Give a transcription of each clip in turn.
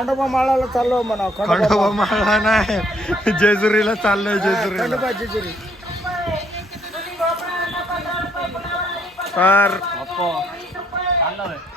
खंडोबा माळाला चाललो म्हणा खंडोबा माळा. नाही जेजुरीला चाललोय जेजुरीला. खंडोबा जेजुरी. तर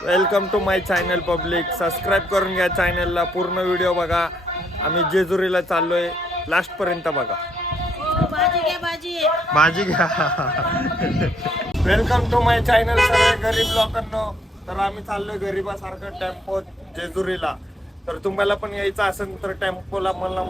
welcome to my channel public subscribe करून घ्या चॅनलला पूर्ण व्हिडिओ बघा. आम्ही जेजुरीला चाललोय. लास्ट पर्यंत बघा. हो, भाजी घ्या वेलकम टू माय चॅनल गरीब लोकांना. तर आम्ही चाललोय गरीबासारखं टेम्पो जेजुरीला. तर तुम्हाला पण यायचं असेल तर टेम्पोला मला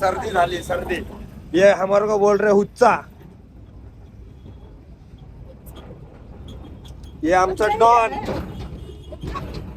सर्दी झाली सर्दी. ये हमारे को बोल रहे हुच्चा. ये आमचं डॉन.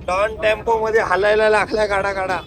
डॉन टेम्पो मध्ये हलायला लागल्या गाडा गाडा.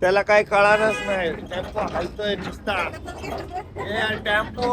त्याला काही कळानच नाही. टेम्पो हलतोय नुसता. ए टेम्पो.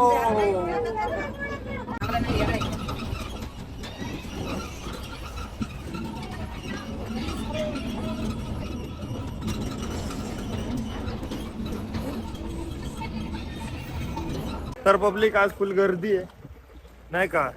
तर पब्लिक आज फुल गर्दी आहे. नाही का?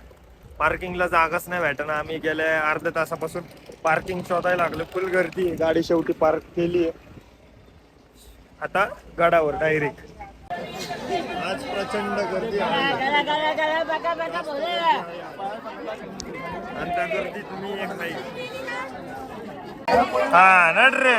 पार्किंगला जागाच नाही भेटणार आम्ही गेल्या अर्ध्या तासापासून पार्किंग शोधायला लागलो. फुल गर्दी आहे. गाडी शेवटी पार्क केली आहे. आता गडावर डायरेक्ट आज प्रचंड गर्दी आहे. आणि त्या गर्दी तुम्ही एक नाही हा नड रे.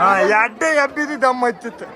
ಹಾ ಎಡ್ಡೆ ಎಬ್ಬಿದಿ ದಮ್ ಹತ್ತಿತ್ತು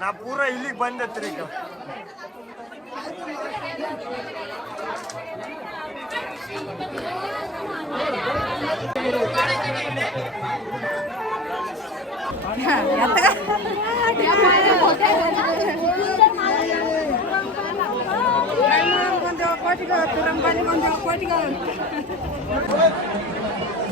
ನಾ ಪೂರ ಇಲ್ಲಿಗೆ ಬಂದತ್ರಿ ಈಗ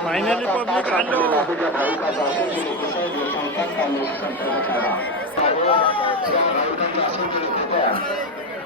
फायनली पब्लिक आलो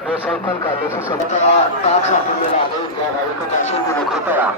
जो संकल का जैसे सबका ताक सापडलेला आहे त्या भाविकांना असेल गुन्हे कृपया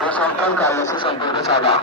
जो संकल काढल्याचे संपर्क साधा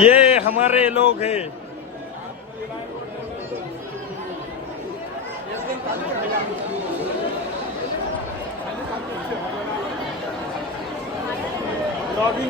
ये हमारे लोग हैं।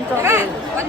Tara, huwag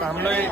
थांबलोय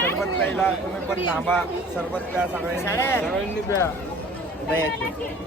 सरबत प्यायला तुम्ही पण थांबा सरबत प्या सगळ्यांनी सगळ्यांनी प्या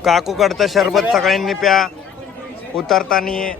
काकूकडचं सरबत सगळ्यांनी प्या उतरताना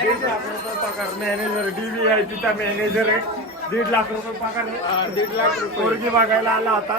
दीड लाख रुपये पगार मॅनेजर मॅनेजर आहे. दीड लाख रुपये पगार दीड लाख रुपये. पोरगी बघायला आला होता.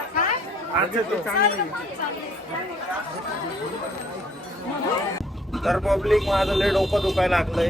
तर पब्लिक माझं लय डोकं दुखायला लागलंय.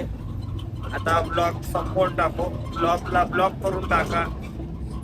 आता ब्लॉग संपवून टाकू. ब्लॉकला ब्लॉक करून टाका.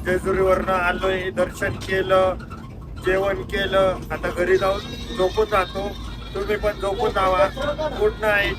जेजुरीवरनं आलोय दर्शन केलं जेवण केलं. आता घरी जाऊन झोपून जातो. तुम्ही पण झोपून जावा. गुड नाईट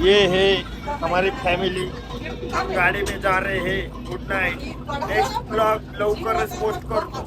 ये हे हमारी फॅमिली गाड़ी में जा रहे हे. गुड नाईट नेक्स्ट ब्लॉग लवकरच पोस्ट करतो.